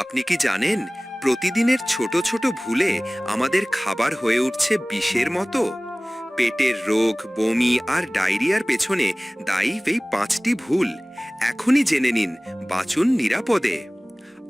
আপনি কি জানেন, প্রতিদিনের ছোট ছোট ভুলে আমাদের খাবার হয়ে উঠছে বিষের মতো? পেটের রোগ, বমি আর ডায়রিয়ার পেছনে দায়ী এই পাঁচটি ভুল। এখনই জেনে নিন, বাঁচুন নিরাপদে।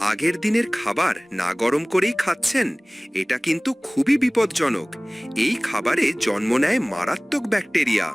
আগের দিনের খাবার না গরম করেই খাচ্ছেন, এটা কিন্তু খুবই বিপজ্জনক। এই খাবারে জন্ম নেয় মারাত্মক ব্যাকটেরিয়া।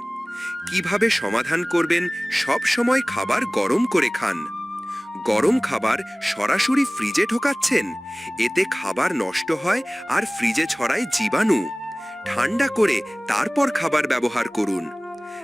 কীভাবে সমাধান করবেন, সব সময় খাবার গরম করে খান। গরম খাবার সরাসরি ফ্রিজে ঢোকাচ্ছেন। এতে খাবার নষ্ট হয় আর ফ্রিজে ছড়ায় জীবাণু। ঠান্ডা করে তারপর খাবার ব্যবহার করুন।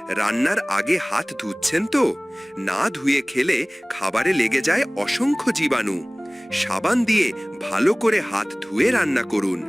রান্নার আগে হাত ধুচ্ছেন তো? না ধুয়ে খেলে খাবারে লেগে যায় অসংখ্য জীবাণু। সাবান দিয়ে ভালো করে হাত ধুয়ে রান্না করুন।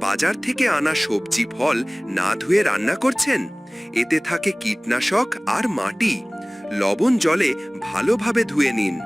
বাজার থেকে আনা সবজি ফল না ধুয়ে রান্না করছেন? এতে থাকে কীটনাশক আর মাটি। লবণ জলে ভালোভাবে ধুয়ে নিন।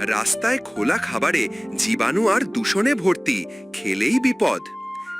রাস্তায় খোলা খাবারে জীবাণু আর দূষণে ভর্তি, খেলেই বিপদ।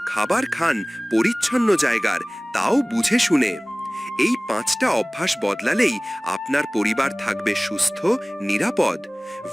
খাবার খান পরিচ্ছন্ন জায়গার, তাও বুঝে শুনে। এই পাঁচটা অভ্যাস বদলালেই আপনার পরিবার থাকবে সুস্থ, নিরাপদ।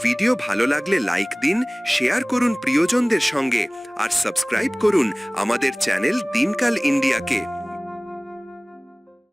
ভিডিও ভালো লাগলে লাইক দিন, শেয়ার করুন প্রিয়জনদের সঙ্গে, আর সাবস্ক্রাইব করুন আমাদের চ্যানেল দিনকাল ইন্ডিয়াকে।